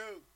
two,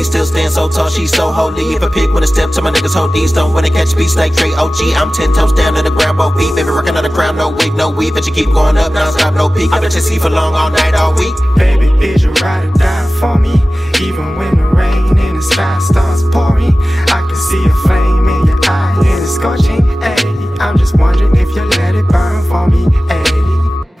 Still stand so tall, she's so holy. If a pig wanna step to my niggas, hold these. Don't wanna catch beast like Trey OG. I'm ten toes down to the ground, both feet. Baby, rocking on the crown, no wig, no weave. But you keep going up, non stop, no peak. I bet you see for long, all night, all week. Baby, is you ride or die for me? Even when the rain and the sky starts pouring, I can see a flame in your eye and it's scorching. Ayy, I'm just wondering if you let it burn for me. Ayy,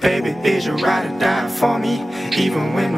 baby, is you ride or die for me? Even when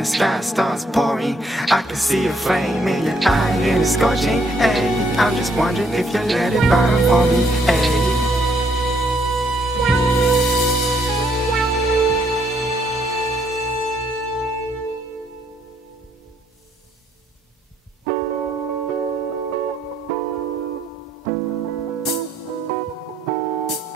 the sky starts pouring. I can see a flame in your eye and it's scorching. Hey, I'm just wondering if you let it burn for me. Hey.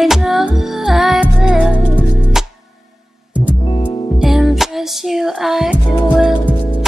I know I will impress you. I will.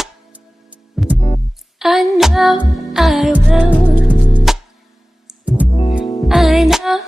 I know I will. I know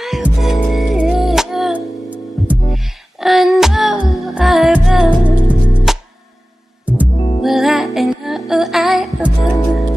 I will. I know I will. Well, I know I will.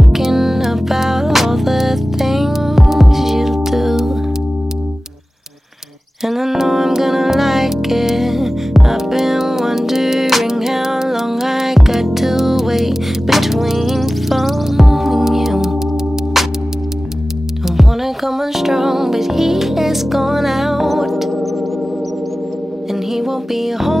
be home.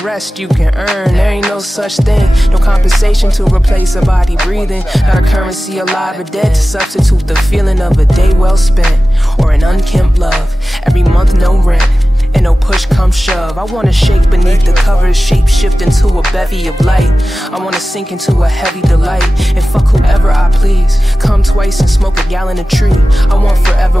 You can earn. There ain't no such thing. No compensation to replace a body breathing. Not a currency alive or dead to substitute the feeling of a day well spent or an unkempt love. Every month, no rent. And no push come shove. I wanna shake beneath the covers, shape shift into a bevy of light. I wanna sink into a heavy delight and fuck whoever I please. Come twice and smoke a gallon of tree. I want forever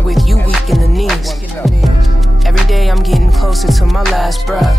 with you, weak in the knees. Every day I'm getting closer to my last breath.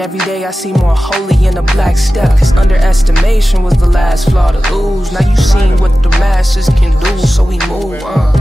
And every day I see more holy in the black step. Cause underestimation was the last flaw to lose. Now you seen what the masses can do, so we move. Uh.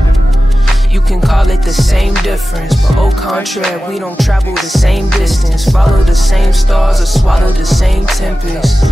You can call it the same difference, but au contraire, we don't travel the same distance, follow the same stars, or swallow the same tempest.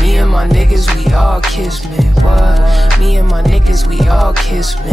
Me and my niggas, we all kiss me. What? Me and my niggas, we all kiss me.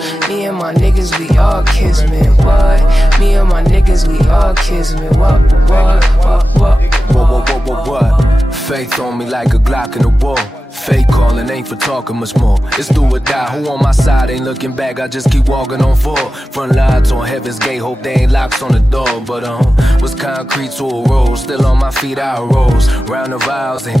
Me and my niggas, we all kiss me. What? Me and my niggas, we all kiss me. What? What? What? What? What, what, what, what, what? Faith on me like a Glock in the wall. Fake calling ain't for talking much more. It's do or die. Who on my side ain't looking back? I just keep walking on forward. Front lines on heaven's gate. Hope they ain't locks on the door. But um, was concrete to a road. Still on my feet, I rose. Round the vials and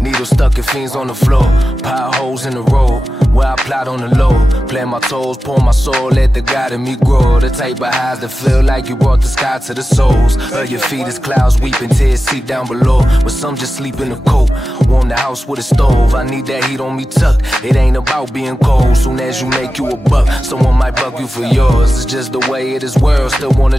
needles stuck in fiends on the floor. Potholes in the road. Where I plot on the low. Plant my toes, pour my soul. Let the God in me grow. The type of highs that feel like you brought the sky to the souls. Of your feet is clouds weeping, tears seep down below. But some just sleep in the coat. Warm the house with a stove. I need that heat on me tucked. It ain't about being cold. Soon as you make you a buck, someone might bug you for yours. It's just the way it is world. Still wanna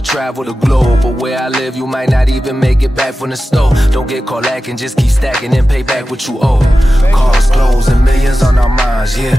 travel the globe. But where I live, you might not even make it back from the store. Don't get caught lacking, just keep stacking and pay back what you owe. Cars, clothes, and millions on our minds, yeah.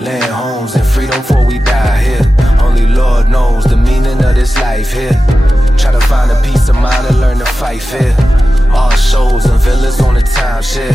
Land homes and freedom before we die here. Only Lord knows the meaning of this life here. Try to find a peace of mind and learn to fight fair. All shows and villas on the time shit.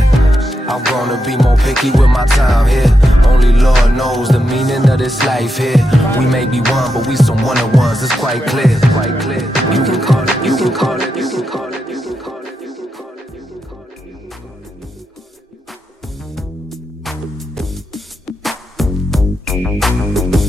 I'm gonna be more picky with my time here. Only Lord knows the meaning of this life here. We may be one, but we some one of ones. It's quite clear. Quite clear. You can call it. You can call it. You can call it. You can call it. You can call it.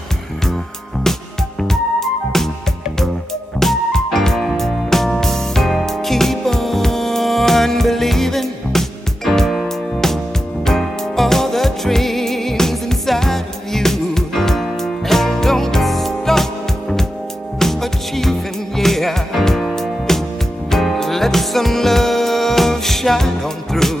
Let some love shine on through.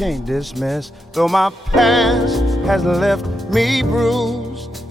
Can't dismiss. Though my past has left me bruised,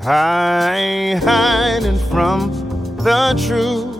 I ain't hiding from the truth.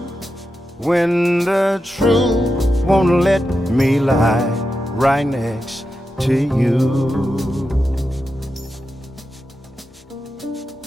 When the truth won't let me lie right next to you.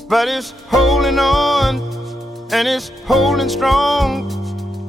But it's holding on and it's holding strong.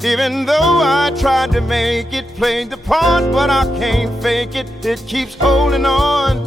Even though I tried to make it, played the part, but I can't fake it. It keeps holding on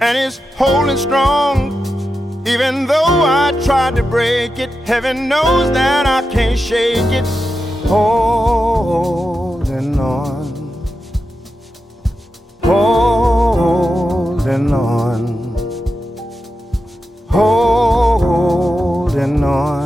and it's holding strong. Even though I tried to break it, heaven knows that I can't shake it. Holding on, holding on, holding on,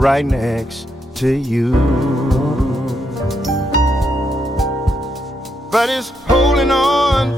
right next to you. But it's holding on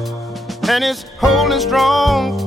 and it's holding strong.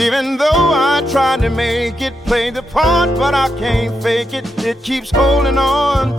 Even though I tried to make it play the part, but I can't fake it. It keeps holding on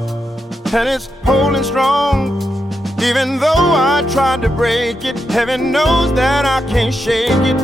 and it's holding strong. Even though I tried to break it, heaven knows that I can't shake it.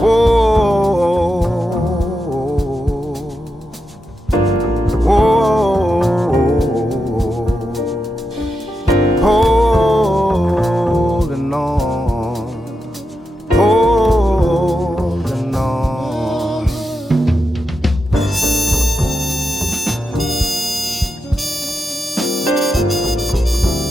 Whoa. Whoa.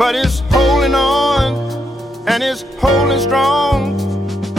But it's holding on and it's holding strong.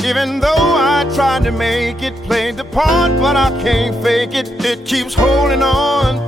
Even though I tried to make it play the part, but I can't fake it. It keeps holding on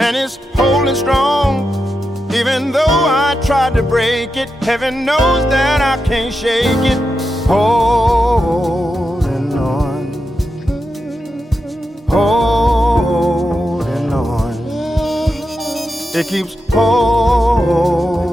and it's holding strong. Even though I tried to break it, heaven knows that I can't shake it. Holding on, holding on. It keeps holding.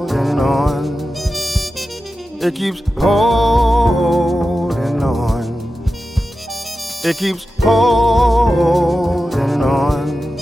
It keeps holding on. It keeps holding on.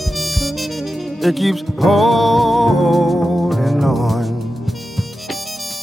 It keeps holding on.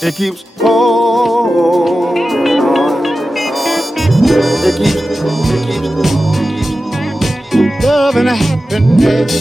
It keeps holding on. It keeps, it keeps, it keeps. love and happiness.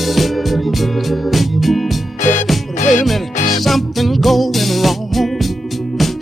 Wait a minute, something's going wrong.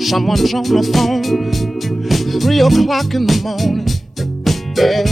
Someone's on the phone, three o'clock in the morning. Yeah,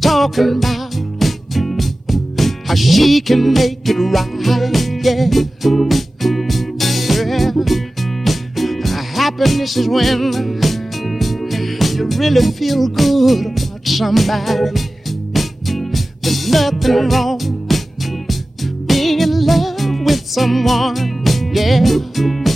talking about how she can make it right. Yeah, yeah. Happiness is when you really feel good about somebody. There's nothing wrong being in love with someone. Yeah.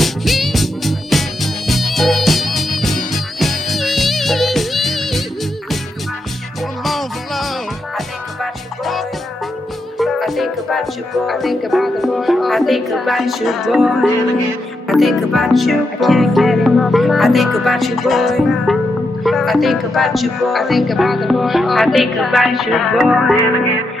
about you, boy. I think about the boy. I think about you, boy.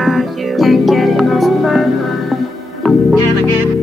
You can't get it off my mind. Never get.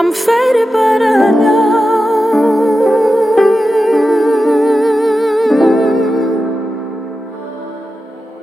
I'm faded, but I know.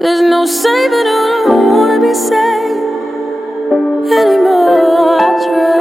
There's no saving, I don't wanna be saved anymore. I try.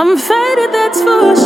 I'm faded, that's for sure.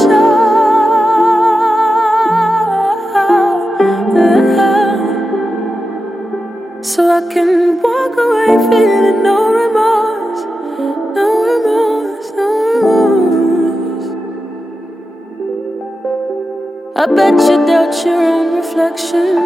You your own reflection.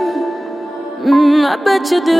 Mm, I bet you do.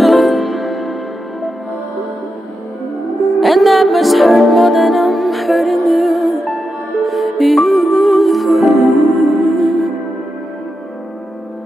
And that must hurt more than I'm hurting you. you.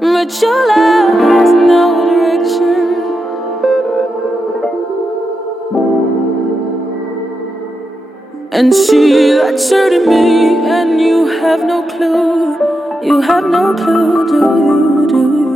But your love has no direction. And see, that's hurting me, and you have no clue. You have no clue, do you? Do you?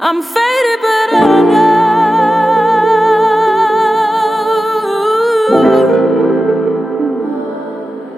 I'm faded, but I know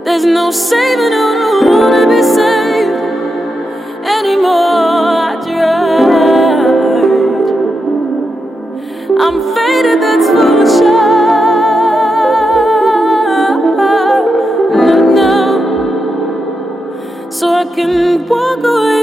there's no saving. I don't wanna be saved anymore. I tried. I'm faded, that's for I can walk away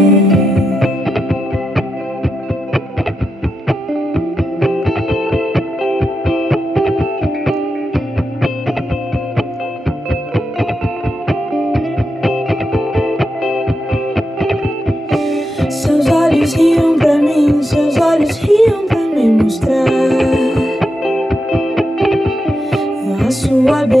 a sua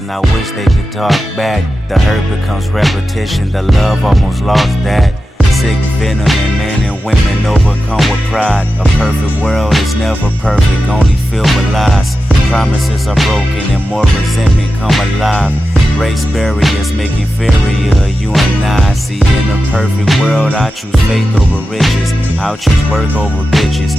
listen, I wish they could talk back. The hurt becomes repetition, the love almost lost that. Sick venom in men and women overcome with pride. A perfect world is never perfect, only filled with lies. Promises are broken and more resentment come alive. Race barriers make inferior you and I. See, in a perfect world, I choose faith over riches. I'll choose work over bitches.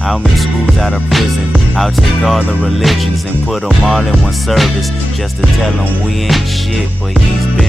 I'll make schools out of prison. I'll take all the religions and put them all in one service. Just to tell him we ain't shit, but he's been.